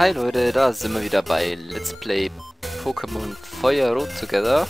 Hi Leute, da sind wir wieder bei Let's Play Pokémon Feuer Rot Together.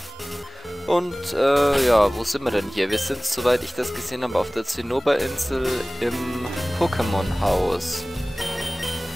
Und äh, ja, wo sind wir denn hier? Wir sind, soweit ich das gesehen habe, auf der Zinnoberinsel im Pokémon-Haus.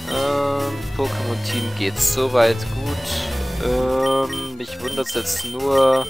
Ähm, Pokémon-Team geht soweit gut. Ähm, mich wundert es jetzt nur,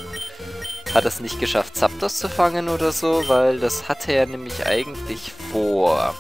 hat es nicht geschafft, Zapdos zu fangen oder so, weil das hatte er nämlich eigentlich vor.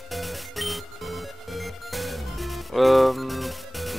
Ähm,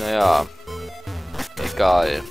naja. Egal.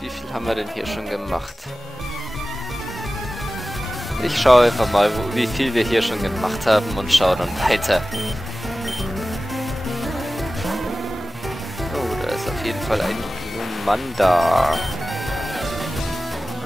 Wie viel haben wir denn hier schon gemacht? Ich schaue einfach mal, wie viel wir hier schon gemacht haben und schaue dann weiter. Oh, da ist auf jeden Fall ein Glumanda.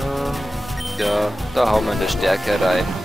Ähm, ja, da hauen wir eine Stärke rein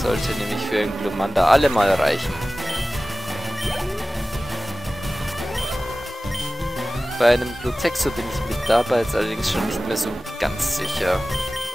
sollte nämlich für einen Glumanda allemal reichen. Bei einem Blutexo bin ich mit dabei jetzt allerdings schon nicht mehr so ganz sicher.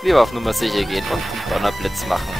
Lieber auf Nummer sicher gehen und einen Donnerblitz machen.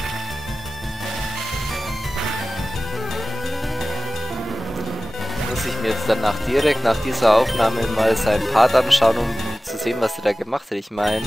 Muss ich mir jetzt danach direkt nach dieser Aufnahme mal seinen Part anschauen, um zu sehen, was er da gemacht hat. Ich meine,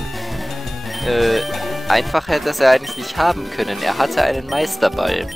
äh, einfach hätte es er eigentlich nicht haben können. Er hatte einen Meisterball.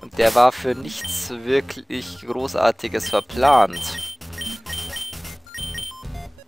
Und der war für nichts wirklich Großartiges verplant.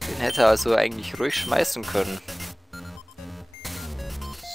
Den hätte er also eigentlich ruhig schmeißen können.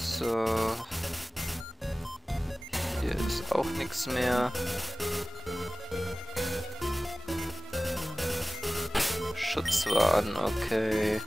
So. Hier ist auch nichts mehr. Schutz war an, okay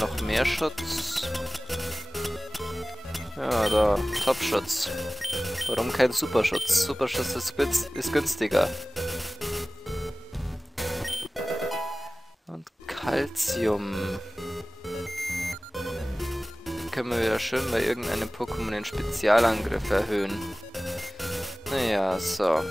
noch mehr Schutz? Ja, da. Top-Schutz. Warum kein Superschutz? Superschutz ist, ist günstiger. Und Calcium. können wir wieder schön bei irgendeinem Pokémon den Spezialangriff erhöhen. Naja, so.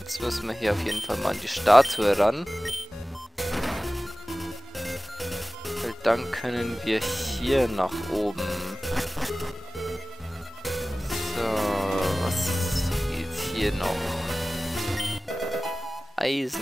Jetzt müssen wir hier auf jeden Fall mal an die Statue ran. Dann können wir hier nach oben. So, was geht hier noch? Eisen.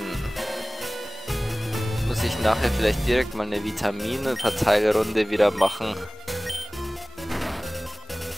Muss ich nachher vielleicht direkt mal eine Vitamine-Verteilrunde wieder machen.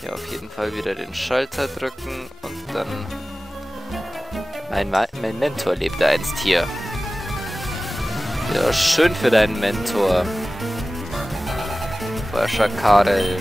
Hier auf jeden Fall wieder den Schalter drücken und dann... Mein, mein Mentor lebte einst hier. Ja, schön für deinen Mentor. Forscherkarel.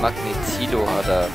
Magnetilo hat er.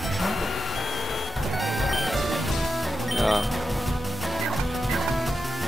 Ja.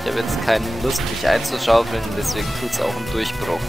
Ich habe jetzt keine Lust, mich einzuschaufeln, deswegen tut es auch einen Durchbruch.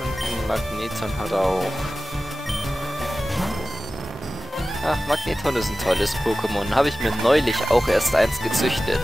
Und einen Magneton hat er auch. Ach, Magneton ist ein tolles Pokémon. Habe ich mir neulich auch erst eins gezüchtet.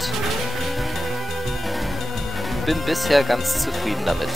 Bin bisher ganz zufrieden damit.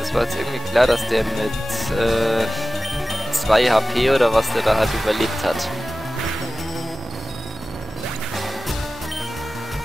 Das war jetzt irgendwie klar, dass der mit äh, 2 HP oder was der da halt überlebt hat.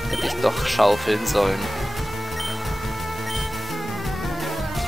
Hätte ich doch schaufeln sollen.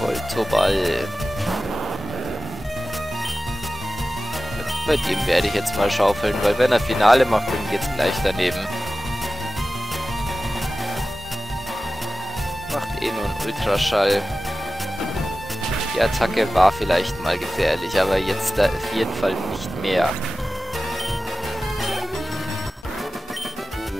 Voltoball. Bei dem werde ich jetzt mal schaufeln, weil wenn er Finale macht, dann geht's gleich daneben. Macht eh nur einen Ultraschall. Die Attacke war vielleicht mal gefährlich, aber jetzt auf jeden Fall nicht mehr.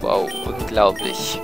Wow, unglaublich.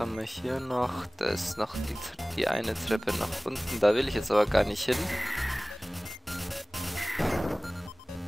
Haben wir hier noch? Da ist noch die, die eine Treppe nach unten. Da will ich jetzt aber gar nicht hin.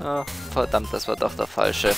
Ah, verdammt, das war doch der falsche.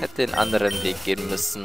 Hätte den anderen Weg gehen müssen.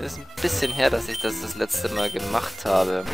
Ist ein bisschen her, dass ich das das letzte Mal gemacht habe.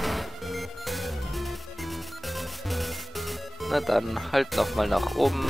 Na dann, halt nochmal nach oben.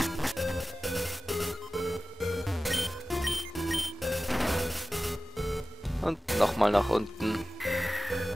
Nochmal nach unten.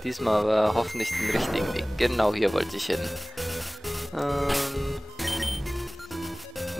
Diesmal war hoffentlich den richtigen Weg. Genau hier wollte ich hin. Ähm,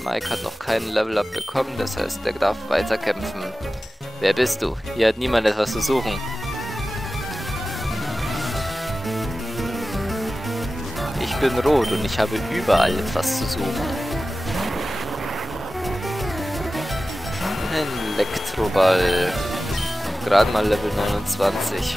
Mike hat noch keinen Level-Up bekommen, das heißt, der darf weiter kämpfen. Wer bist du? Hier hat niemand etwas zu suchen. Ich bin rot und ich habe überall etwas zu suchen. Elektroball. Gerade mal Level 29.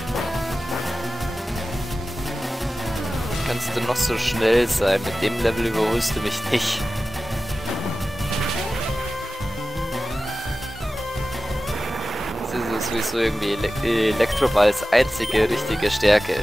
Kannst du noch so schnell sein? Mit dem Level überholst du mich nicht. Das ist sowieso irgendwie Ele Elektroballs einzige richtige Stärke.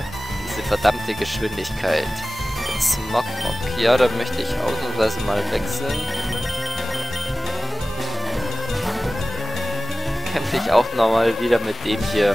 Diese verdammte Geschwindigkeit. Smogmog. Ja, da möchte ich ausnahmsweise mal wechseln. Kämpfe ich auch nochmal wieder mit dem hier.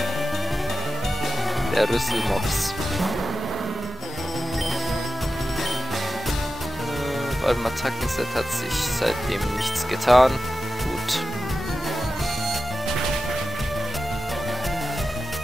Der Rüsselmops. Äh, beim Attackenset hat sich seitdem nichts getan. Gut.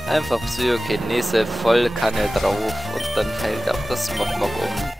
Einfach Psychokinese, voll Kanne drauf und dann fällt auch das Smogmog um.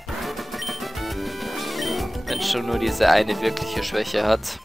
Wenn schon nur diese eine wirkliche Schwäche hat.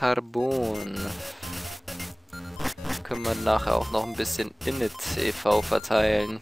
Carbon. Können wir nachher auch noch ein bisschen Init e.V. verteilen.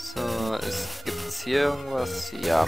So, es gibt's hier irgendwas? Ja.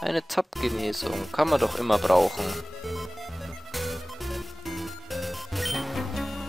Eine Top-Genesung. Kann man doch immer brauchen.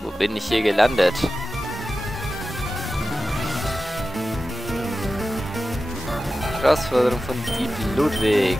Wo bin ich hier gelandet? Herausforderung von Dieb Ludwig.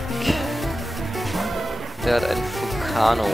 Der hat einen Fukano.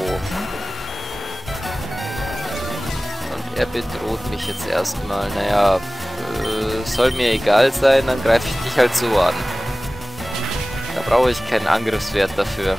Und er bedroht mich jetzt erstmal. Naja, äh, soll mir egal sein, dann greife ich dich halt so an. Da brauche ich keinen Angriffswert dafür.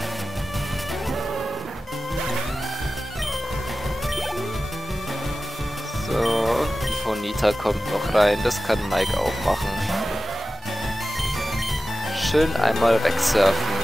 So, und Bonita kommt noch rein. Das kann Mike auch machen. Schön einmal wegsurfen.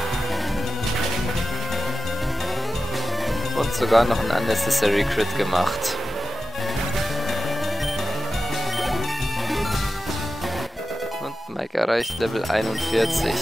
Und sogar noch ein Unnecessary Crit gemacht. Und Mike erreicht Level 41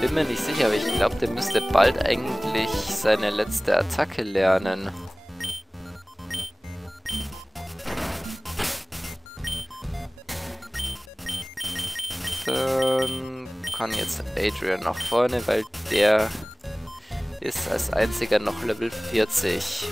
bin mir nicht sicher, aber ich glaube, der müsste bald eigentlich seine letzte Attacke lernen. Dann kann jetzt Adrian nach vorne, weil der ist als einziger noch Level 40.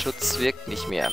Schutz wirkt nicht mehr.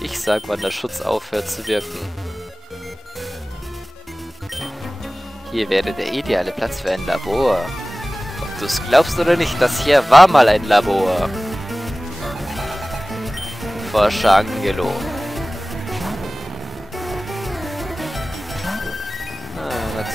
Ich sag, wann der Schutz aufhört zu wirken. Hier wäre der ideale Platz für ein Labor. Ob du es glaubst oder nicht, das hier war mal ein Labor. Forscher Angelo.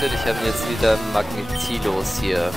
Natürlich haben wir jetzt wieder Magnetilos hier.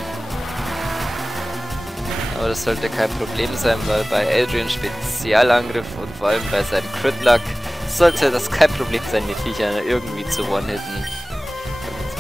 Aber das sollte kein Problem sein, weil bei Adrian Spezialangriff und vor allem bei seinem Crit Luck sollte das kein Problem sein, die Viecher irgendwie zu one-hitten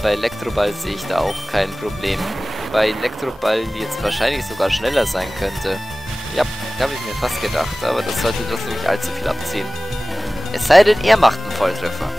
bei Elektroball sehe ich da auch kein Problem. Bei Elektroball jetzt wahrscheinlich sogar schneller sein könnte. Ja, habe ich mir fast gedacht, aber das sollte trotzdem nicht allzu viel abziehen. Es sei denn, er macht einen Volltreffer.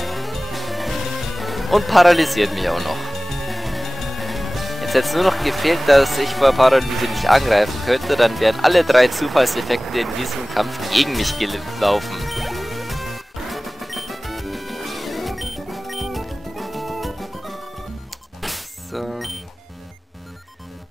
Und paralysiert mich auch noch. Jetzt hätte es nur noch gefehlt, dass ich vor Paralyse nicht angreifen könnte, dann wären alle drei Zufallseffekte in diesem Kampf gegen mich gelaufen.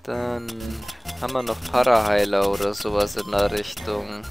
Dann haben wir noch Paraheiler oder sowas in der Richtung.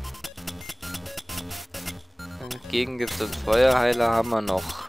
Gegengift und Feuerheiler haben wir noch.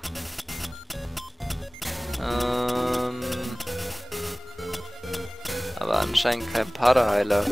Anscheinend kein Paraheiler.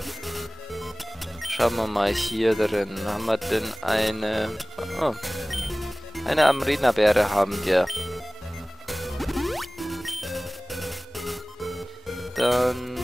Schauen wir mal hier drin. Haben wir denn eine... Oh, eine Amrina-Beere haben wir. Dann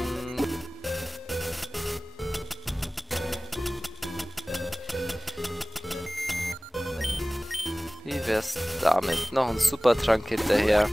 Wie wär's damit? Noch ein Supertrank hinterher.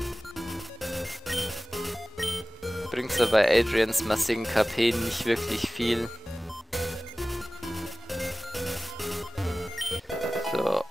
Bei Adrians massigen KP nicht wirklich viel.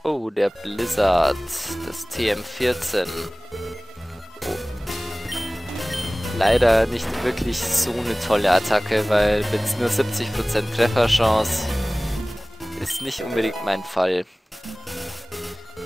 Oh, der Blizzard. Das TM14. Oh. Leider nicht wirklich so eine tolle Attacke, weil mit nur 70% Trefferchance ist nicht unbedingt mein Fall.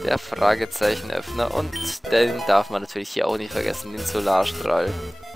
Der Fragezeichenöffner und den darf man natürlich hier auch nicht vergessen, den Solarstrahl.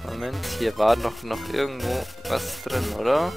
Moment, hier war noch, noch irgendwo was drin, oder?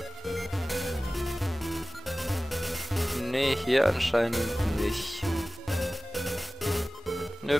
Nee, hier anscheinend nicht. Nö.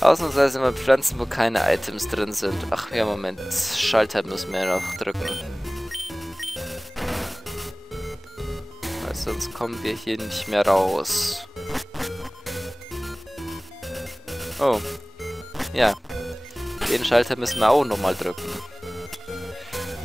Ausnahmsweise immer Pflanzen, wo keine Items drin sind. Ach ja, Moment. Schalter müssen wir noch drücken. Sonst kommen wir hier nicht mehr raus. Oh. Ja. Den Schalter müssen wir auch nochmal drücken.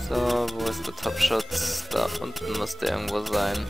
So, wo ist der Top Shot? Da unten muss der irgendwo sein.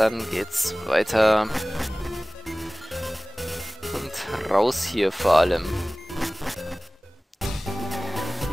Dann geht's weiter. Und raus hier vor allem.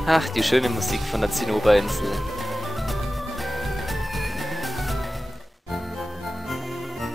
Ach, die schöne Musik von der Zinnoberinsel.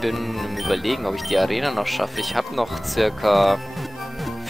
Bin im Überlegen, ob ich die Arena noch schaffe. Ich habe noch circa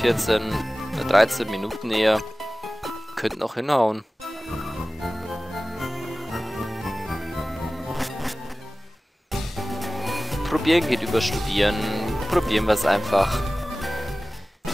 14 13 Minuten eher. Könnte noch hinhauen. Probieren geht über Studieren. Probieren wir es einfach.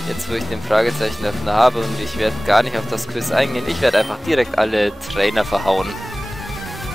Jetzt, wo ich den Fragezeichen öffner habe und ich werde gar nicht auf das Quiz eingehen, ich werde einfach direkt alle Trainer verhauen.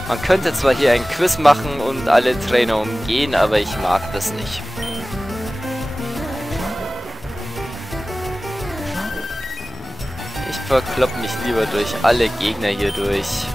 Man könnte zwar hier ein Quiz machen und alle Trainer umgehen, aber ich mag das nicht. verklopp mich lieber durch alle Gegner hier durch.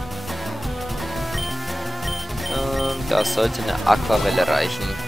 Und das sollte eine Aquavelle reichen.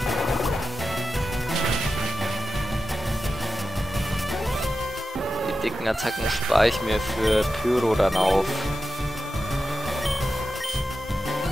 Dicken Attacken spare ich mir für Pyro dann auf.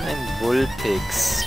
Ein Vulpix.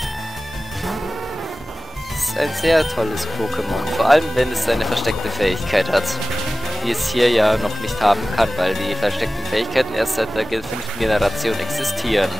Das ist ein sehr tolles Pokémon, vor allem wenn es seine versteckte Fähigkeit hat die es hier ja noch nicht haben kann, weil die versteckten Fähigkeiten erst seit der fünften Generation existieren.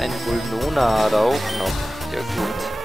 Ein Vulnona hat er auch noch. Ja gut.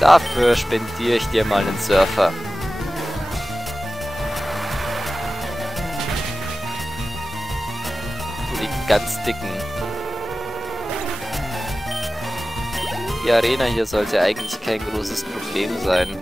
Dafür spendiere ich dir mal einen Surfer. Die ganz dicken. Die Arena hier sollte eigentlich kein großes Problem sein.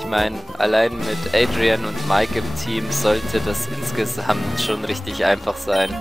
Ich meine, allein mit Adrian und Mike im Team sollte das insgesamt schon richtig einfach sein.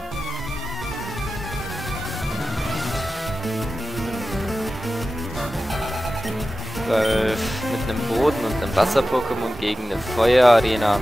Weil mit einem Boden- und einem Wasser-Pokémon gegen eine Feuer-Arena,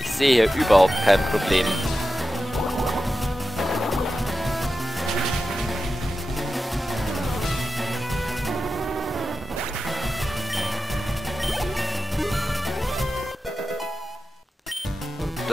ich sehe hier überhaupt kein Problem.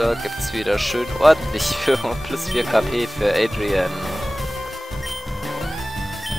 da gibt es wieder schön ordentlich für plus 4 KP für Adrian.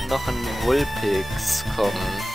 Noch ein Vulpix kommt.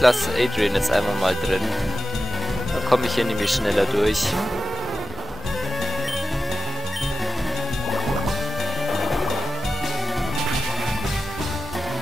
Ich lasse Adrian jetzt einfach mal drin. Dann komme ich hier nämlich schneller durch.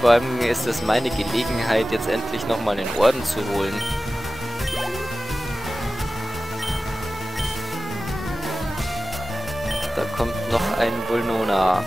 Vor allem ist es meine Gelegenheit, jetzt endlich nochmal den Orden zu holen. Da kommt noch ein Vulnona.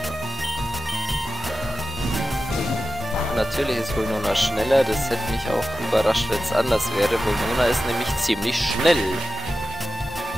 Natürlich ist Vulnona schneller, das hätte mich auch überrascht, wenn es anders wäre. Vulnona ist nämlich ziemlich schnell.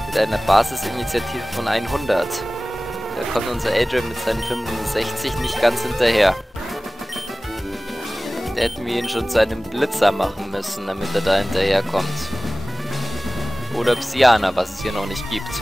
Mit einer Basisinitiative von 100. Da kommt unser Adrian mit seinen 65 nicht ganz hinterher. Da hätten wir ihn schon zu einem Blitzer machen müssen, damit er da hinterherkommt. Oder Psyana, was es hier noch nicht gibt.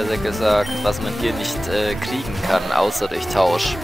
Besser gesagt, was man hier nicht äh, kriegen kann, außer durch Tausch.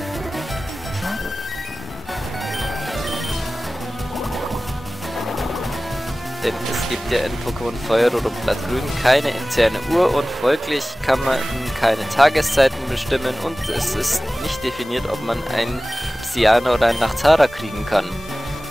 denn es gibt ja in Pokémon Feuerrot und Blattgrün keine interne Uhr und folglich kann man keine Tageszeiten bestimmen und es ist nicht definiert, ob man ein Psyana oder ein Nachtara kriegen kann.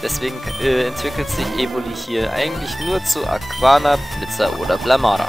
Deswegen äh, entwickelt sich Evoli hier eigentlich nur zu Aquana, Blitzer oder Blamara.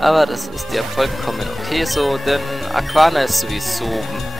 Aber das ist ja vollkommen okay so, denn Aquana ist sowieso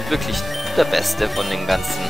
wirklich der beste von den ganzen.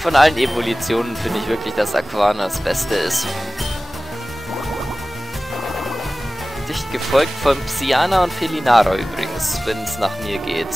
Von allen Evolutionen finde ich wirklich, dass Aquana das Beste ist. Dicht gefolgt von Psyana und Felinara übrigens, wenn es nach mir geht.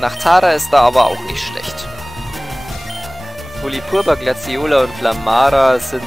Nachtara ist da aber auch nicht schlecht. Folipurba, Glaciola und Flamara sind...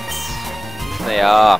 Naja...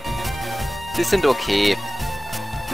Sie sind okay.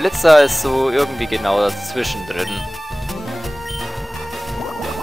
Blitzer ist so irgendwie genau dazwischen drin.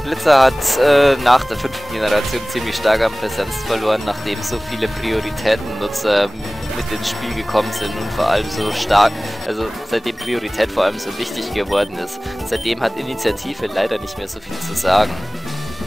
Blitzer hat äh, nach der fünften Generation ziemlich stark an Präsenz verloren, nachdem so viele Prioritätennutzer mit ins Spiel gekommen sind und vor allem so stark, also seitdem Priorität vor allem so wichtig geworden ist. Seitdem hat Initiative leider nicht mehr so viel zu sagen.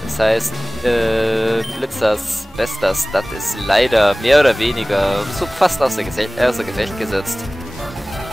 Das heißt, äh, Blitzers bester Stat ist leider mehr oder weniger so fast außer, Gese außer Gefecht gesetzt.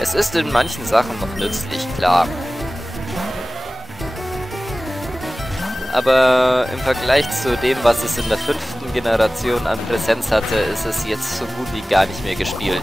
Es ist in manchen Sachen noch nützlich, klar. Aber im Vergleich zu dem, was es in der fünften Generation an Präsenz hatte, ist es jetzt so gut wie gar nicht mehr gespielt.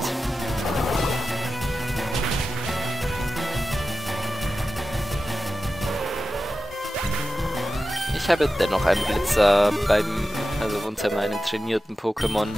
Ich habe dennoch einen Blitzer beim, also unter meinen trainierten Pokémon.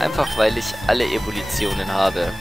Einfach weil ich alle Evolutionen habe.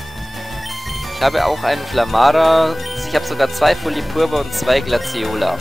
Ich habe auch einen Flamara. Ich habe sogar zwei Folipurba und zwei Glaciola.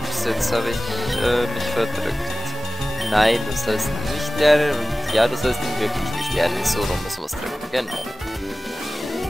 Ups, jetzt habe ich äh, mich verdrückt. Nein, du sollst nicht lernen und ja, du sollst ihn wirklich nicht lernen. So rum müssen wir es drücken. Genau.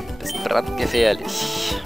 Du bist brandgefährlich.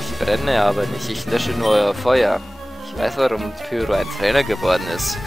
Ich brenne aber nicht, ich lösche nur euer Feuer. Ich weiß, warum Pyro ein Trainer geworden ist.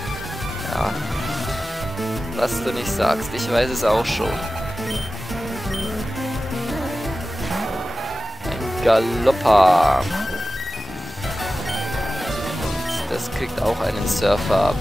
Ja. Was du nicht sagst, ich weiß es auch schon. Galoppa. Und das kriegt auch einen Surfer ab.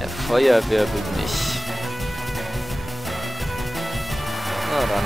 Der Feuerwirbel nicht. Na dann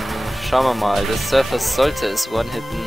schauen wir mal. Das Surfer sollte es one-hitten.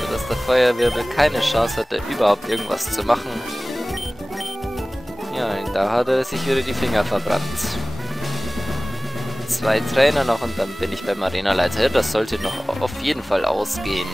Sodass der Feuerwirbel keine Chance hatte, überhaupt irgendwas zu machen. Ja, da hat er sich wieder die Finger verbrannt zwei Trainer noch und dann bin ich beim Arenaleiter. Das sollte noch auf jeden Fall ausgehen.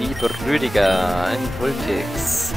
Die Rüdiger, ein Vulpix.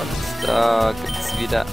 Und da gibt es wieder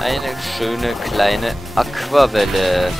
eine schöne kleine Aquavelle.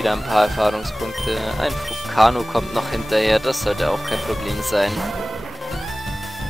Wieder ein paar Erfahrungspunkte. Ein Fukano kommt noch hinterher, das sollte auch kein Problem sein.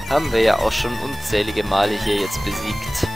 Haben wir ja auch schon unzählige Male hier jetzt besiegt.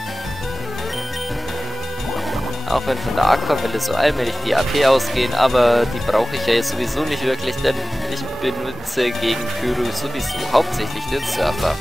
Auch wenn von der Aquavelle so allmählich die AP ausgehen, aber die brauche ich ja jetzt sowieso nicht wirklich, denn ich benutze gegen Pyro sowieso hauptsächlich den Surfer.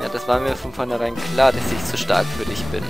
Ja, das war mir von vornherein klar, dass ich zu stark für dich bin.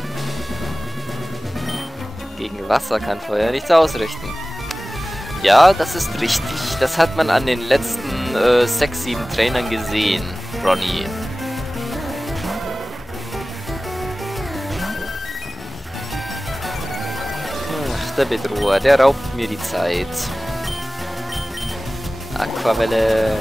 Gegen Wasser kann Feuer nichts ausrichten. Ja, das ist richtig. Das hat man an den letzten äh, 6, 7 Trainern gesehen, Ronny. Ach, der Bedroher, der raubt mir die Zeit. Aquavelle.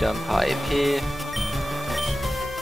Wieder ein paar EP.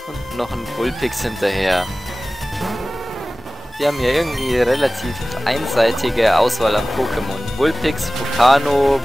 Und noch ein Bullpix hinterher. Die haben hier irgendwie relativ einseitige Auswahl an Pokémon. Bullpix, Vulcano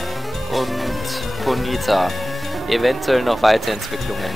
und Ponita. Eventuell noch Weiterentwicklungen.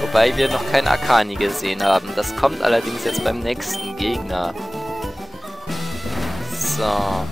Wobei wir noch kein Akani gesehen haben. Das kommt allerdings jetzt beim nächsten Gegner. So.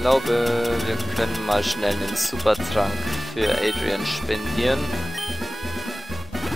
Glaube, wir können mal schnell einen Supertrank für Adrian spendieren.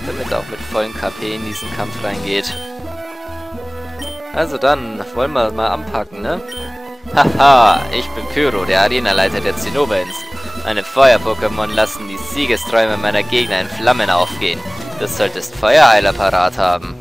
Damit er auch mit vollen KP in diesen Kampf reingeht. Also dann, wollen wir mal anpacken, ne? Haha, ich bin Pyro, der Arenaleiter der Zinnoberinsel. Meine Feuer-Pokémon lassen die Siegesträume meiner Gegner in Flammen aufgehen. Du solltest Feuerheiler parat haben.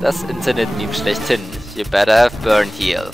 Das Internet-Meme schlechthin. You better have Burn Heal.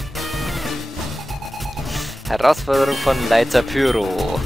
Herausforderung von Leiter Pyro.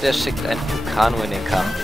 Der schickt ein Vulcano in den Kampf.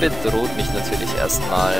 Bedroht mich natürlich erstmal.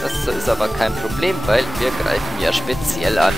Das ist aber kein Problem, weil wir greifen ja speziell an.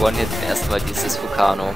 One-hitten erstmal dieses Vulcano.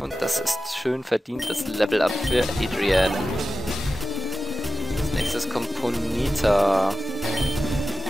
Und das ist schön verdientes Level-Up für Adrian. Als nächstes kommt Ponita.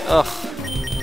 Ach,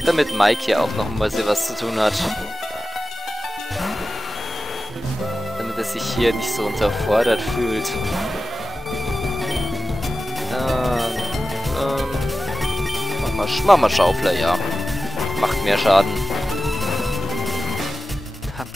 damit Mike hier auch noch mal was zu tun hat. Damit er sich hier nicht so unterfordert fühlt. Ähm, mal, mach mal Schaufler, ja. Macht mehr Schaden.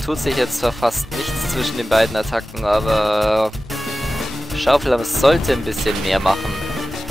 Tut sich jetzt zwar fast nichts zwischen den beiden Attacken, aber Schaufler sollte ein bisschen mehr machen.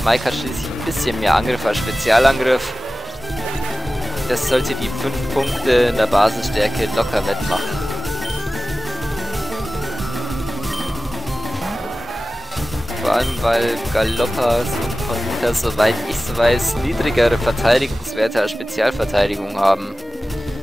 Mike hat schließlich ein bisschen mehr Angriff als Spezialangriff. Das sollte die 5 Punkte in der Basisstärke locker wettmachen. vor allem weil Galoppas und Ponita, soweit ich weiß, niedrigere Verteidigungswerte als Spezialverteidigung haben.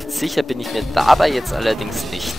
Sicher bin ich mir dabei jetzt allerdings nicht.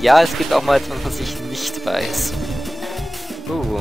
Ja, es gibt auch mal etwas, was ich nicht weiß. Uh.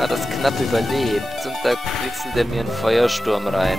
Hat das knapp überlebt und da kriegst der mir einen Feuersturm rein.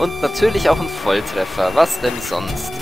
Und natürlich auch einen Volltreffer, was denn sonst?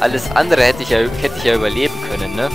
Alles andere hätte ich ja, hätte ich ja überleben können, ne?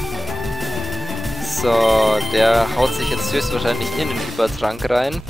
So, der haut sich jetzt höchstwahrscheinlich in den Übertrank rein.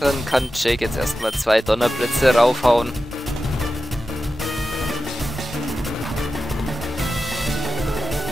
Dann kann Jake jetzt erstmal zwei Donnerblitze raufhauen.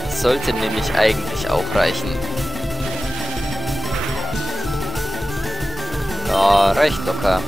Sollte nämlich eigentlich auch reichen. Ja, reicht locker.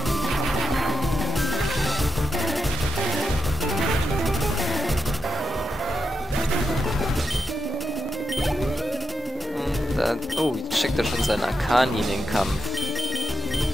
Da, oh, jetzt schickt er schon seinen Akani in den Kampf.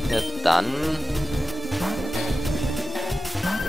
Ja, dann...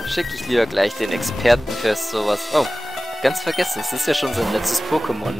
Schicke ich lieber gleich den Experten für sowas. Oh, ganz vergessen, es ist ja schon sein letztes Pokémon.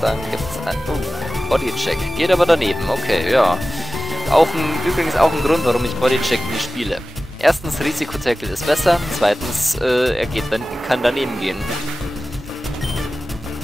Dann gibt's ein... Oh, Bodycheck. Geht aber daneben, okay, ja. Auch ein, übrigens auch ein Grund, warum ich Bodycheck nie spiele. Erstens, Risikotackle ist besser. Zweitens, äh, er geht dann, kann daneben gehen.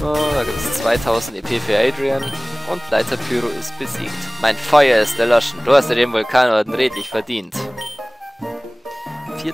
Oh, da gibt es 2000 EP für Adrian. Und Leiter Pyro ist besiegt. Mein Feuer ist erloschen. Du hast dir den Vulkanorden redlich verdient.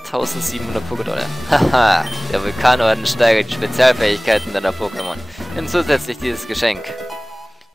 4700 Pokédollar. Haha, der Vulkanorden steigert die Spezialfähigkeiten deiner Pokémon. Nimm zusätzlich dieses Geschenk.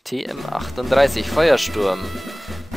TM38 Feuersturm.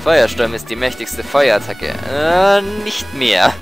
Feuersturm ist die mächtigste Feuerattacke. Äh, nicht mehr.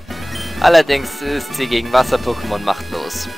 Allerdings ist sie gegen Wasser-Pokémon machtlos.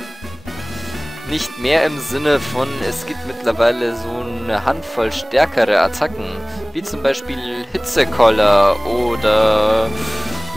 Nicht mehr im Sinne von, es gibt mittlerweile so eine Handvoll stärkere Attacken, wie zum Beispiel Hitzekoller oder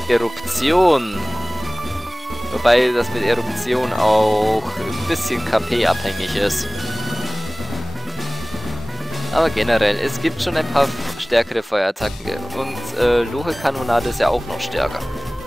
Eruption. Wobei das mit Eruption auch ein bisschen KP abhängig ist. Aber generell, es gibt schon ein paar stärkere Feuerattacken. Und äh, Luche-Kanonade ist ja auch noch stärker.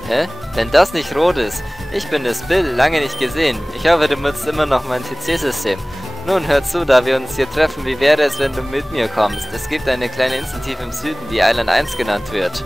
Hä? Wenn das nicht rot ist. Ich bin das Bill, lange nicht gesehen. Ich hoffe, du nutzt immer noch mein TC-System. Nun, hör zu, da wir uns hier treffen, wie wäre es, wenn du mit mir kommst? Es gibt eine kleine tief im Süden, die Island 1 genannt wird.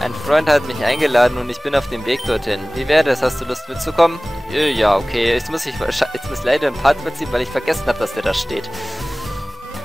Ein Freund hat mich eingeladen und ich bin auf dem Weg dorthin. Wie wäre es? Hast du Lust mitzukommen? Äh, ja, okay. Jetzt muss ich jetzt muss leider ein Part mitziehen, weil ich vergessen habe, dass der da steht.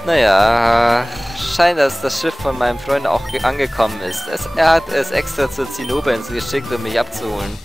Naja, scheint, dass das Schiff von meinem Freund auch angekommen ist. Es, er hat es extra zur Zinnoberinsel geschickt, um mich abzuholen.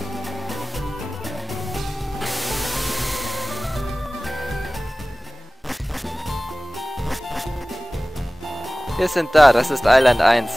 Wir sind da, das ist Island 1.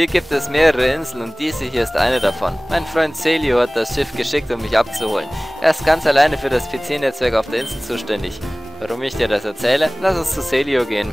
Hier gibt es mehrere Inseln und diese hier ist eine davon. Mein Freund Celio hat das Schiff geschickt, um mich abzuholen. Er ist ganz alleine für das PC-Netzwerk auf der Insel zuständig. Warum ich dir das erzähle? Lass uns zu Celio gehen.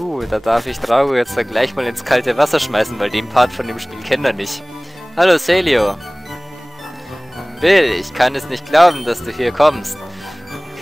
Uh, da darf ich Drago jetzt dann gleich mal ins kalte Wasser schmeißen, weil den Part von dem Spiel kennt er nicht. Hallo Celio. Bill, ich kann es nicht glauben, dass du hier kommst.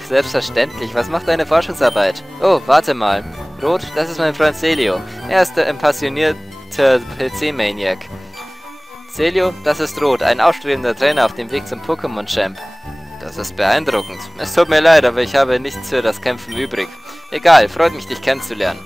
Selbstverständlich. Was macht deine Forschungsarbeit? Oh, warte mal. Rot, das ist mein Freund Celio. Er ist ein passionierter PC-Maniac. Celio, das ist Rot, ein aufstrebender Trainer auf dem Weg zum Pokémon-Champ. Das ist beeindruckend. Es tut mir leid, aber ich habe nichts für das Kämpfen übrig. Egal, freut mich, dich kennenzulernen.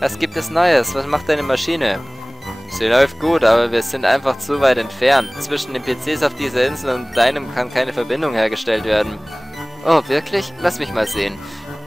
Was gibt es Neues? Was macht deine Maschine? Sie läuft gut, aber wir sind einfach zu weit entfernt. Zwischen den PCs auf dieser Insel und deinem kann keine Verbindung hergestellt werden. Oh, wirklich? Lass mich mal sehen.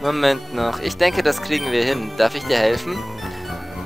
Moment noch. Ich denke, das kriegen wir hin. Darf ich dir helfen?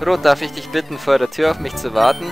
Rot, darf ich dich bitten, vor der Tür auf mich zu warten?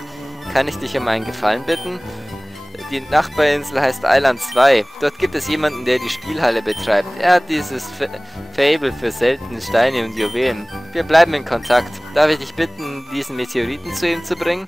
Kann ich dich um einen Gefallen bitten? Die Nachbarinsel heißt Island 2. Dort gibt es jemanden, der die Spielhalle betreibt. Er hat dieses F Fable für seltene Steine und Juwelen. Wir bleiben in Kontakt. Darf ich dich bitten, diesen Meteoriten zu ihm zu bringen?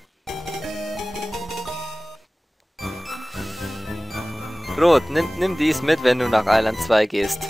Rot, nimm, nimm dies mit, wenn du nach Island 2 gehst.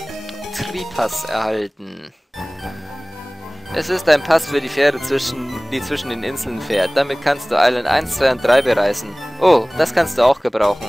Tripass erhalten. Es ist ein Pass für die Fähre, zwischen, die zwischen den Inseln fährt. Damit kannst du Island 1, 2 und 3 bereisen. Oh, das kannst du auch gebrauchen.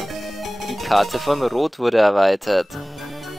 Die Karte von Rot wurde erweitert.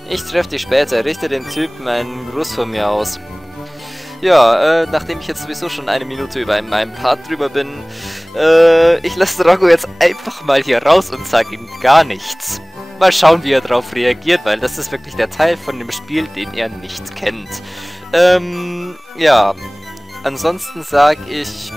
Ich treffe dich später, richte den Typen einen Gruß von mir aus. Ja, äh, nachdem ich jetzt sowieso schon eine Minute über meinem Part drüber bin, äh, ich lasse Drago jetzt einfach mal hier raus und sage ihm gar nichts. Mal schauen, wie er darauf reagiert, weil das ist wirklich der Teil von dem Spiel, den er nicht kennt. Ähm, ja. Ansonsten sage ich,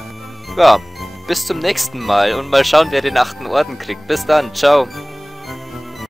ja, bis zum nächsten Mal und mal schauen, wer den achten Orden kriegt. Bis dann, ciao.